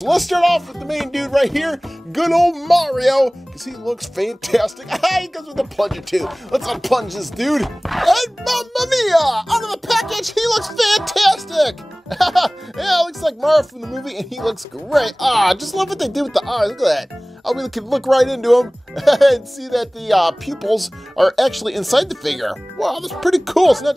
Let's start off with the main dude right here, good old Mario, because he looks fantastic. he goes with a plunger too. Let's unplunge this dude. And Mamma Mia! Out of the package, he looks fantastic! yeah, looks like Mario from the movie, and he looks great. Ah, just love what they did with the eyes. Look at that. I really can look right into him and see that the uh, pupils are actually inside the figure. Wow, that's pretty cool. It's not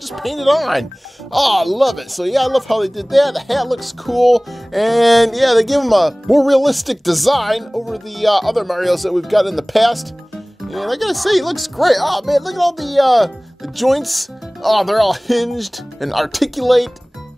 just painted on. Oh, I love it. So yeah, I love how they did that. The hat looks cool. And yeah, they give him a more realistic design over the uh, other Marios that we've got in the past. And I gotta say, he looks great. Oh man, look at all the, uh, the joints. Oh, they're all hinged and articulate.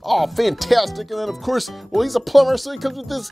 Oh, fantastic. And then, of course, well, he's a plumber, so he comes with this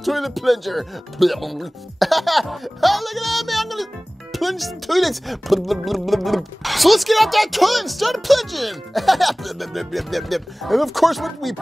toilet plunger. oh, look at that, man. I'm going to plunge some toilets. So let's get out that toilet and start plunging. and of course, what we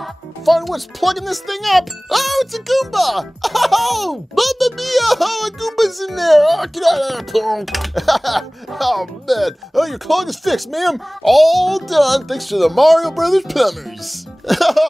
find what's plugging this thing up. Oh, it's a Goomba. Oh, Mamma Mia. Oh, a Goomba's in there. Oh, get out of there. oh, man. Oh, your clog is fixed, ma'am. All done thanks to the Mario Brothers plumbers. Oh,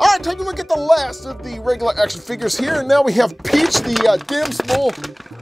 All right, taking a look at the last of the regular action figures here, and now we have Peach, the uh, damsel.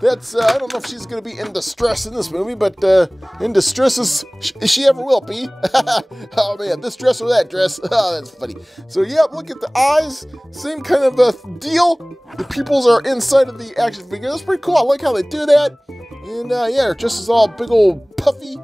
That's uh, I don't know if she's gonna be in distress in this movie, but uh, in distress she ever will be. oh man, this dress or that dress. Oh, that's funny. So yeah, look at the eyes, same kind of a deal. The pupils are inside of the action figure. That's pretty cool. I like how they do that. And uh, yeah, her dress is all big old puffy.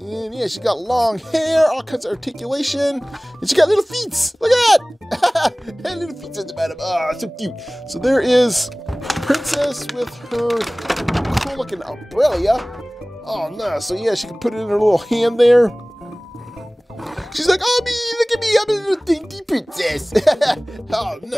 And yeah, she's got long hair, all kinds of articulation, and she got little feet. Look at that! and little feet at the bottom. Oh, so cute. So there is Princess with her cool looking umbrella. Oh no, so yeah, she can put it in her little hand there. She's like, oh me, look at me, I'm a little dainty princess. oh no.